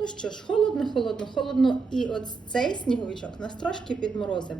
Ну що ж, холодно, холодно, холодно. І от цей сніговичок нас трошки підморозив.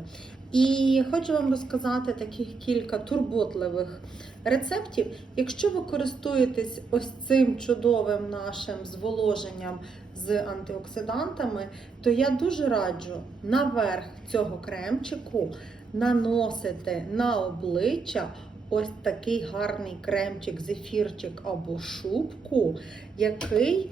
І хочу вам розказати таких кілька турботливих рецептів. Якщо ви користуєтесь ось цим чудовим нашим зволоженням з антиоксидантами, то я дуже раджу наверх цього кремчику наносити на обличчя ось такий гарний кремчик, зефірчик або шубку, який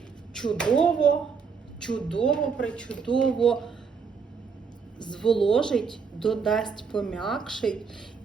чудово, чудово, причудово зволожить, додасть пом'якшить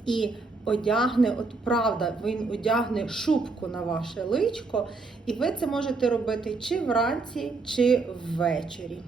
і одягне, от правда, він одягне шубку на ваше личко, і ви це можете робити чи вранці, чи ввечері.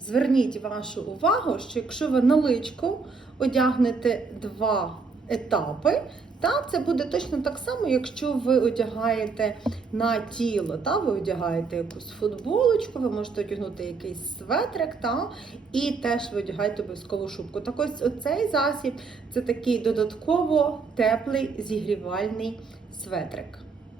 Зверніть вашу увагу, що якщо ви на личко одягнете два етапи, та це буде точно так само, якщо ви одягаєте на тіло, та ви одягаєте якусь футболочку, ви можете одягнути якийсь светрик, та, і теж ви одягаєте обов'язково шубку. Так ось оцей засіб це такий додатково теплий зігрівальний светрик.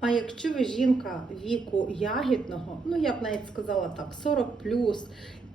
А якщо ви жінка віку ягідного, ну я б навіть сказала так, 40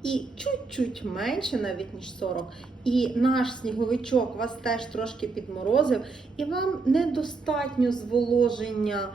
і чуть-чуть менше, навіть ніж 40, і наш сніговичок вас теж трошки підморозив, і вам недостатньо зволоження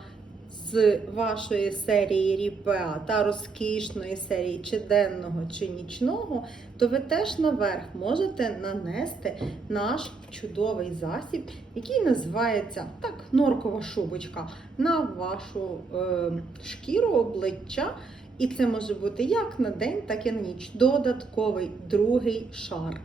з вашої серії Ріпеа та розкішної серії чи денного, чи нічного, то ви теж наверх можете нанести наш чудовий засіб, який називається так, норкова шубочка, на вашу е, шкіру обличчя. І це може бути як на день, так і на ніч. Додатковий другий шар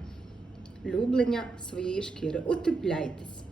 люблення своєї шкіри. Утепляйтесь.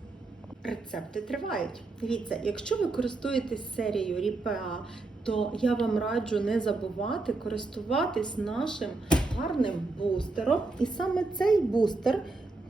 Рецепти тривають. Дивіться, якщо ви користуєтесь серією Ріпеа, то я вам раджу не забувати користуватись нашим гарним бустером. І саме цей бустер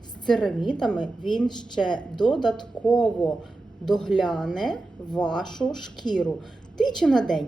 з церамідами він ще додатково догляне вашу шкіру двічі на день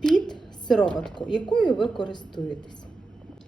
під сироватку, якою ви користуєтесь.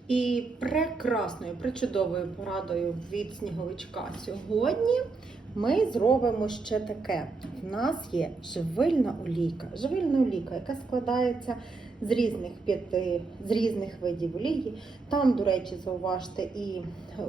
І прекрасною, причудовою порадою від сніговичка сьогодні ми зробимо ще таке. В нас є живильна олійка. Живильна олійка, яка складається з різних п'яти, з різних видів олії. Там, до речі, зауважте і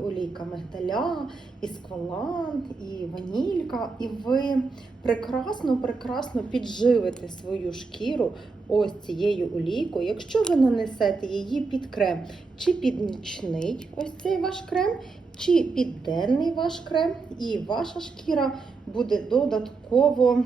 олійка мигдаля, і сквалант, і ванілька. І ви прекрасно, прекрасно підживите свою шкіру ось цією олійкою. Якщо ви нанесете її під крем, чи під нічний ось цей ваш крем, чи під денний ваш крем, і ваша шкіра буде додатково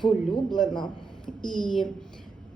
полюблена. І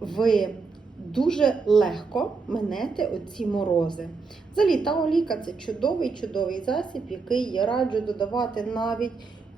ви дуже легко минете оці морози. Взагалі, та олійка це чудовий чудовий засіб, який я раджу додавати навіть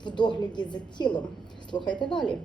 в догляді за тілом. Слухайте далі.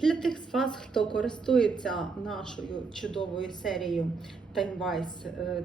Для тих з вас, хто користується нашою чудовою серією TimeWise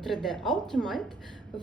3D Ultimate,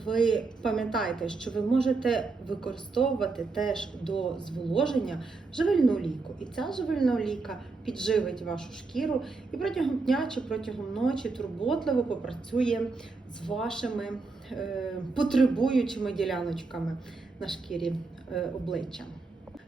ви пам'ятаєте, що ви можете використовувати теж до зволоження живильну олійку. І ця живильна олійка підживить вашу шкіру і протягом дня чи протягом ночі турботливо попрацює з вашими е, потребуючими діляночками на шкірі е, обличчя.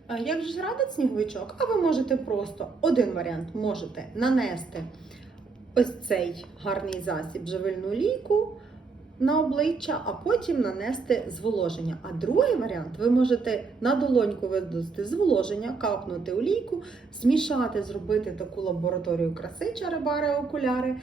Як же зрадить сніговичок? А ви можете просто один варіант можете нанести ось цей гарний засіб живильну олійку на обличчя, а потім нанести зволоження. А другий варіант ви можете на долоньку видати зволоження, капнути олійку, змішати, зробити таку лабораторію краси чарабари окуляри.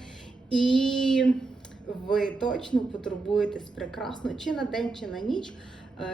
І ви точно потурбуєтесь прекрасно чи на день, чи на ніч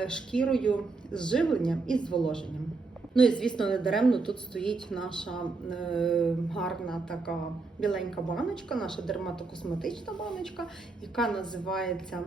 шкірою з живленням і зволоженням. Ну і звісно, не даремно тут стоїть наша е, гарна така біленька баночка, наша дерматокосметична баночка, яка називається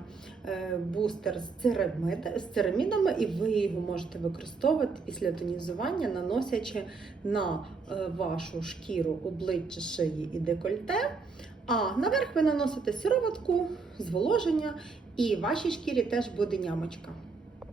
е, бустер з, церамид, з церамідами, і ви його можете використовувати після тонізування, наносячи на е, вашу шкіру обличчя, шиї і декольте. А наверх ви наносите сироватку, зволоження, і вашій шкірі теж буде нямочка.